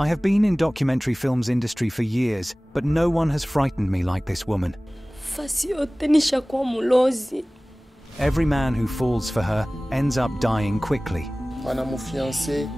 I have been in documentary films industry for years, but no one has frightened me like this woman. fasi yote nishakuwa mulozi Every man who falls for her ends up dying quickly. wanamufianse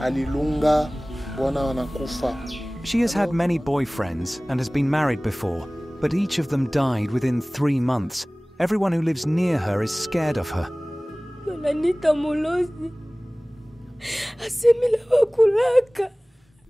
alilunga bwana wanakufa She has had many boyfriends and has been married before, but each of them died within three months. Everyone who lives near her is scared of her.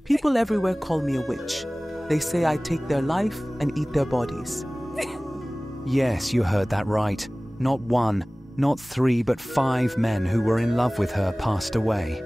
People everywhere call me a witch. They say I take their life and eat their bodies. Yes, you heard that right. Not one, not three, but five men who were in love with her passed away.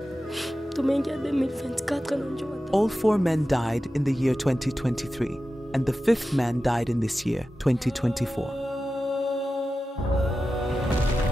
tumeingia 2024 na njo wata- All four men died in the year 2023, and the fifth man died in this year, 2024.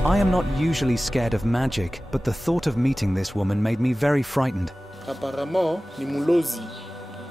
I am not usually scared of magic, but the thought of meeting this woman made me very frightened. aparama ni mulozi.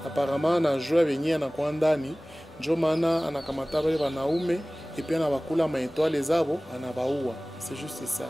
Aparama anajua venye anakuwa ndani. Njo maana anakamata vale vanaume epi anavakula maetwale zavo anavaua c'est juste ça.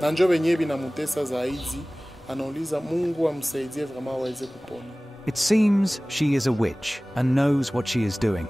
Na njo venye vinamutesa zaidi. Anauliza mungu amsaidie vraiment aweze kupona. It seems she is a witch and knows what she is doing.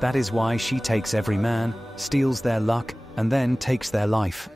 That is why she takes every man, steals their luck, and then takes their life.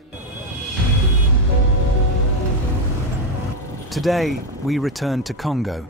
Today, we return to Congo.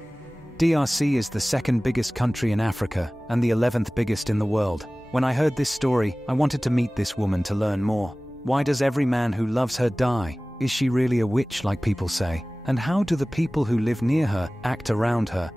DRC is the second biggest country in Africa and the 11th biggest in the world. When I heard this story, I wanted to meet this woman to learn more. Why does every man who loves her die? Is she really a witch, like people say? And how do the people who live near her act around her?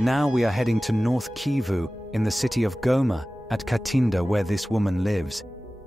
Now we are heading to North Kivu in the city of Goma at Katindo, where this woman lives.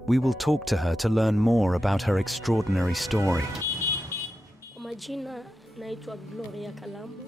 We will talk to her to learn more about her extraordinary story. kwa majina naitwa gloria kalambo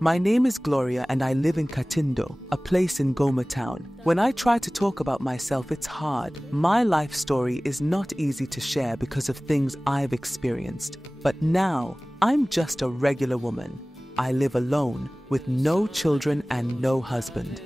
My name is Gloria, and I live in Katindo, a place in Goma town. When I try to talk about myself, it's hard. My life story is not easy to share because of things I've experienced. But now, I'm just a regular woman. I live alone, with no children and no husband.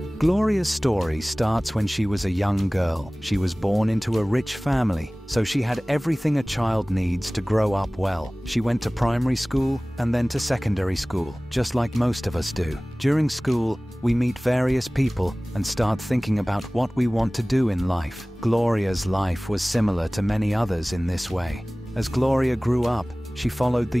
Gloria's story starts when she was a young girl. She was born into a rich family, so she had everything a child needs to grow up well. She went to primary school and then to secondary school, just like most of us do. During school, we meet various people and start thinking about what we want to do in life. Gloria's life was similar to many others in this way. As Gloria grew up, she followed the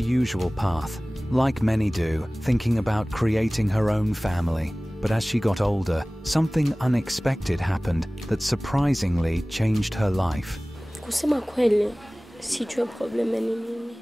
usual path, like many do, thinking about creating her own family. But as she got older, something unexpected happened that surprisingly changed her life. kusema kweli sijue probleme ni nini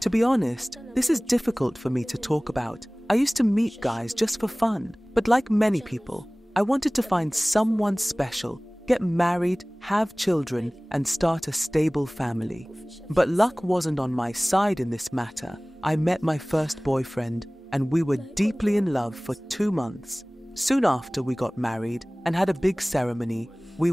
To be honest, this is difficult for me to talk about. I used to meet guys just for fun, but like many people, I wanted to find someone special, get married, have children, and start a stable family. But luck wasn't on my side in this matter. I met my first boyfriend, and we were deeply in love for two months. Soon after we got married and had a big ceremony, we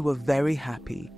were very happy.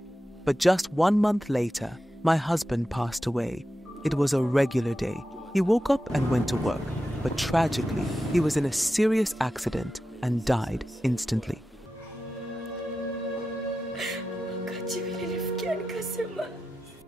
But just one month later, my husband passed away. It was a regular day. He woke up and went to work, but tragically, he was in a serious accident and died instantly.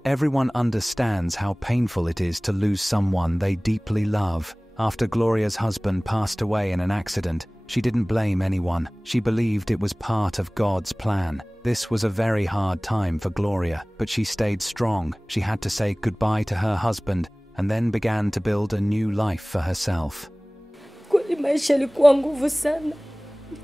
Everyone understands how painful it is to lose someone they deeply love. After Gloria's husband passed away in an accident, she didn't blame anyone. She believed it was part of God's plan. This was a very hard time for Gloria, but she stayed strong. She had to say goodbye to her husband and then began to build a new life for herself.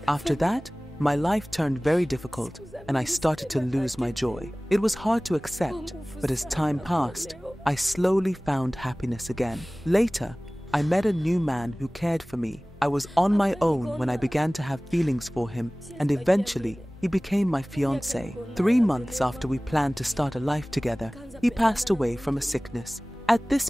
After that, my life turned very difficult and I started to lose my joy. It was hard to accept, but as time passed, I slowly found happiness again. Later, I met a new man who cared for me. I was on my own when I began to have feelings for him, and eventually, he became my fiance. Three months after we planned to start a life together, he passed away from a sickness. At this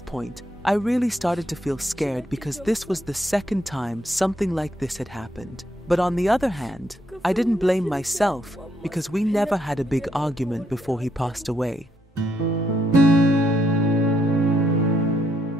point, I really started to feel scared because this was the second time something like this had happened. But on the other hand, I didn't blame myself because we never had a big argument before he passed away.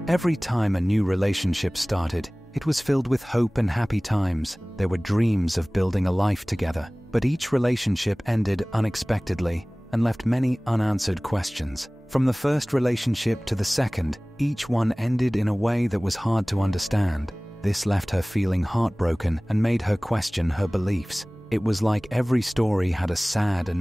Every time a new relationship started, it was filled with hope and happy times. There were dreams of building a life together, but each relationship ended unexpectedly and left many unanswered questions. From the first relationship to the second, each one ended in a way that was hard to understand. This left her feeling heartbroken and made her question her beliefs. It was like every story had a sad and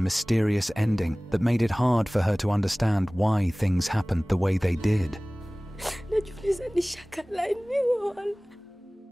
mysterious ending that made it hard for her to understand why things happened the way they did.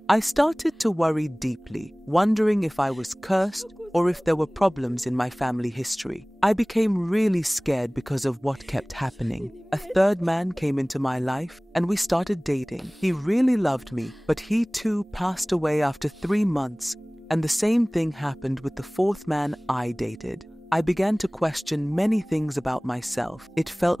I started to worry deeply, wondering if I was cursed or if there were problems in my family history. I became really scared because of what kept happening. A third man came into my life and we started dating. He really loved me, but he too passed away after three months, and the same thing happened with the fourth man I dated. I began to question many things about myself. It felt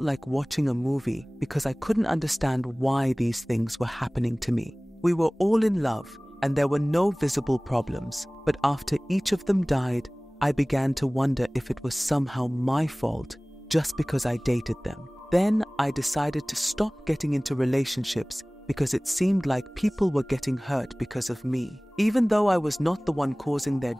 like watching a movie because I couldn't understand why these things were happening to me. We were all in love and there were no visible problems, but after each of them died, I began to wonder if it was somehow my fault just because I dated them. Then I decided to stop getting into relationships because it seemed like people were getting hurt because of me. Even though I was not the one causing their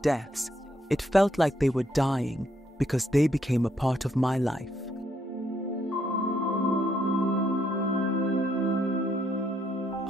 deaths, it felt like they were dying because they became a part of my life.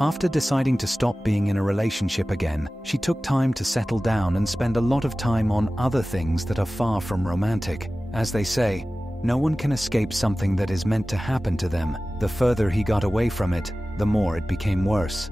After deciding to stop being in a relationship again, she took time to settle down and spend a lot of time on other things that are far from romantic. As they say, no one can escape something that is meant to happen to them. The further he got away from it, the more it became worse.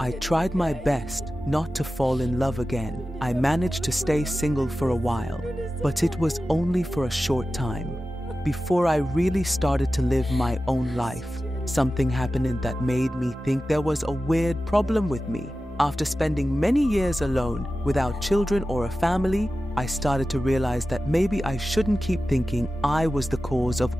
I tried my best not to fall in love again. I managed to stay single for a while, but it was only for a short time. Before I really started to live my own life, something happened that made me think there was a weird problem with me. After spending many years alone, without children or a family, I started to realize that maybe I shouldn't keep thinking I was the cause of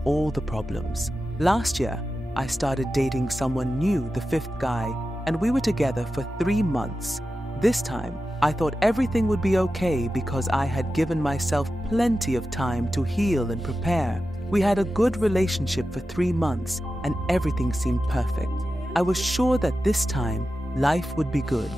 all the problems. Last year, I started dating someone new, the fifth guy, and we were together for three months. This time, I thought everything would be okay because I had given myself plenty of time to heal and prepare. We had a good relationship for three months, and everything seemed perfect. I was sure that this time, life would be good.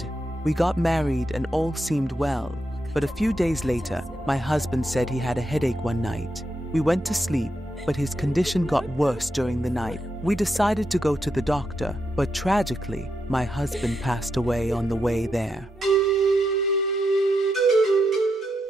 We got married and all seemed well. But a few days later, my husband said he had a headache one night. We went to sleep, but his condition got worse during the night. We decided to go to the doctor, but tragically, my husband passed away on the way there.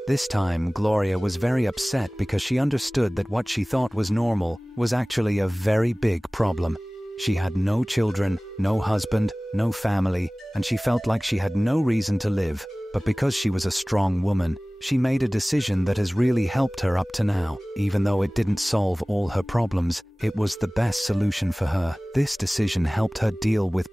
This time, Gloria was very upset because she understood that what she thought was normal was actually a very big problem. She had no children, no husband, no family, and she felt like she had no reason to live. But because she was a strong woman, she made a decision that has really helped her up to now. Even though it didn't solve all her problems, it was the best solution for her. This decision helped her deal with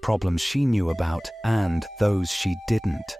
problems she knew about and those she didn't.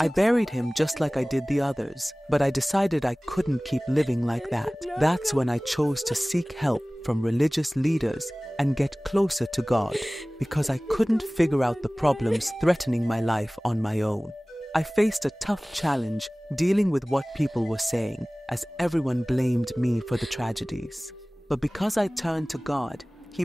I buried him just like I did the others, but I decided I couldn't keep living like that. That's when I chose to seek help from religious leaders and get closer to God because I couldn't figure out the problems threatening my life on my own. I faced a tough challenge dealing with what people were saying as everyone blamed me for the tragedies. But because I turned to God, He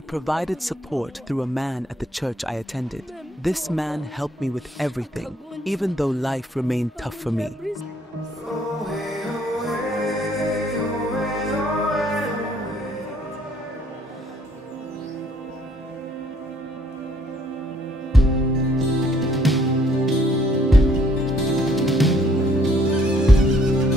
provided support through a man at the church I attended. This man helped me with everything, even though life remained tough for me.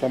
Kwa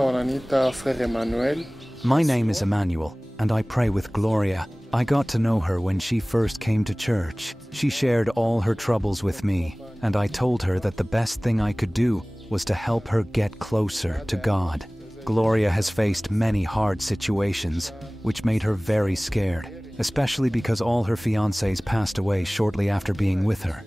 wananiita Frere Emmanuel. My name is Emmanuel, and I pray with Gloria. I got to know her when she first came to church. She shared all her troubles with me, and I told her that the best thing I could do was to help her get closer to God. Gloria has faced many hard situations, which made her very scared, especially because all her fiancés passed away shortly after being with her.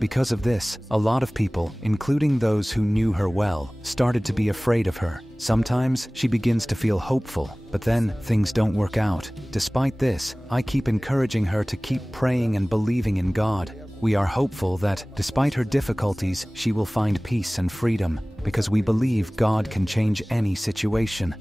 Because of this, a lot of people, including those who knew her well, started to be afraid of her. Sometimes she begins to feel hopeful, but then things don't work out. Despite this, I keep encouraging her to keep praying and believing in God. We are hopeful that, despite her difficulties, she will find peace and freedom, because we believe God can change any situation.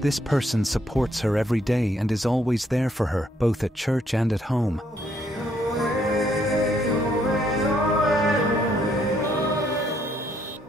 This person supports her every day and is always there for her, both at church and at home.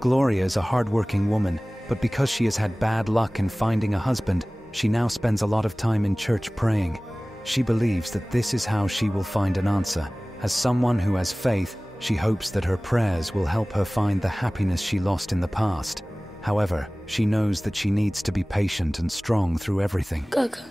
Gloria is a hardworking woman, but because she has had bad luck in finding a husband, she now spends a lot of time in church praying. She believes that this is how she will find an answer. As someone who has faith, she hopes that her prayers will help her find the happiness she lost in the past. However, she knows that she needs to be patient and strong through everything. Kaka,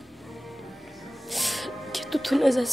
kitu tunaweza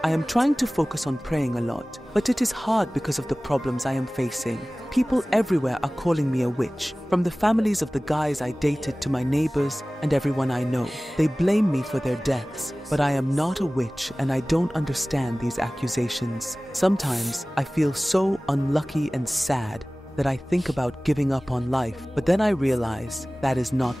I am trying to focus on praying a lot, but it is hard because of the problems I am facing. People everywhere are calling me a witch, from the families of the guys I dated to my neighbors and everyone I know. They blame me for their deaths, but I am not a witch and I don't understand these accusations. Sometimes I feel so unlucky and sad that I think about giving up on life, but then I realize that is not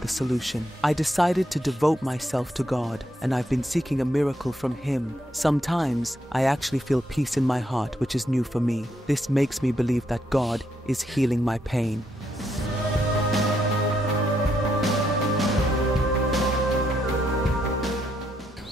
the solution. I decided to devote myself to God, and I've been seeking a miracle from Him. Sometimes I actually feel peace in my heart, which is new for me. This makes me believe that God is healing my pain.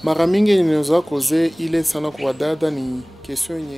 mara mingi inaweza koze ile sana kwa dada ni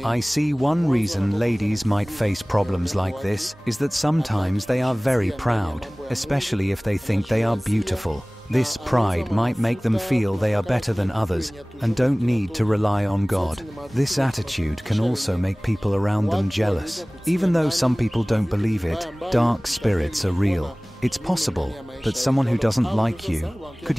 I see one reason ladies might face problems like this is that sometimes they are very proud, especially if they think they are beautiful. This pride might make them feel they are better than others and don't need to rely on God. This attitude can also make people around them jealous. Even though some people don't believe it, dark spirits are real. It's possible that someone who doesn't like you could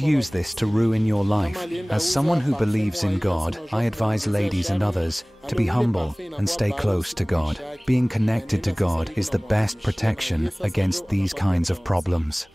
use this to ruin your life. As someone who believes in God, I advise ladies and others to be humble and stay close to God. Being connected to God is the best protection against these kinds of problems.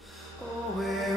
Oh,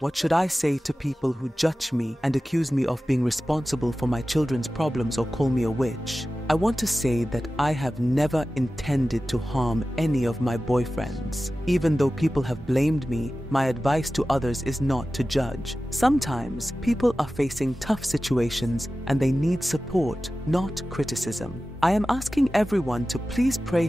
What should I say to people who judge me and accuse me of being responsible for my children's problems or call me a witch? I want to say that I have never intended to harm any of my boyfriends. Even though people have blamed me, my advice to others is not to judge. Sometimes people are facing tough situations and they need support, not criticism. I am asking everyone to please pray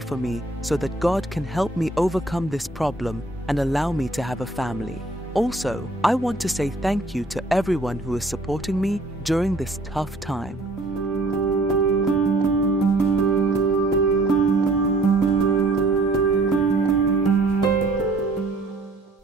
for me so that God can help me overcome this problem and allow me to have a family. Also, I want to say thank you to everyone who is supporting me during this tough time.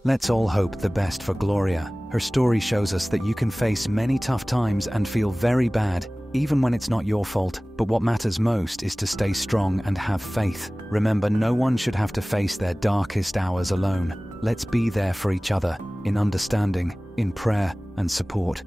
Let's all hope the best for Gloria. Her story shows us that you can face many tough times and feel very bad, even when it's not your fault. But what matters most is to stay strong and have faith. Remember, no one should have to face their darkest hours alone. Let's be there for each other, in understanding, in prayer, and support.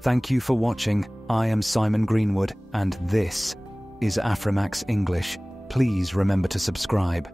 Thank you for watching. I am Simon Greenwood, and this is Afrimax English. Please remember to subscribe.